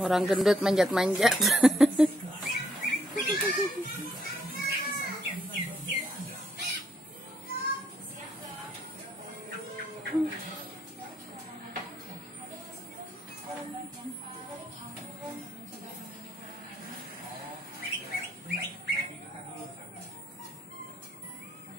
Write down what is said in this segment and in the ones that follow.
Orang gendut manjat-manjat.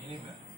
Ini enggak?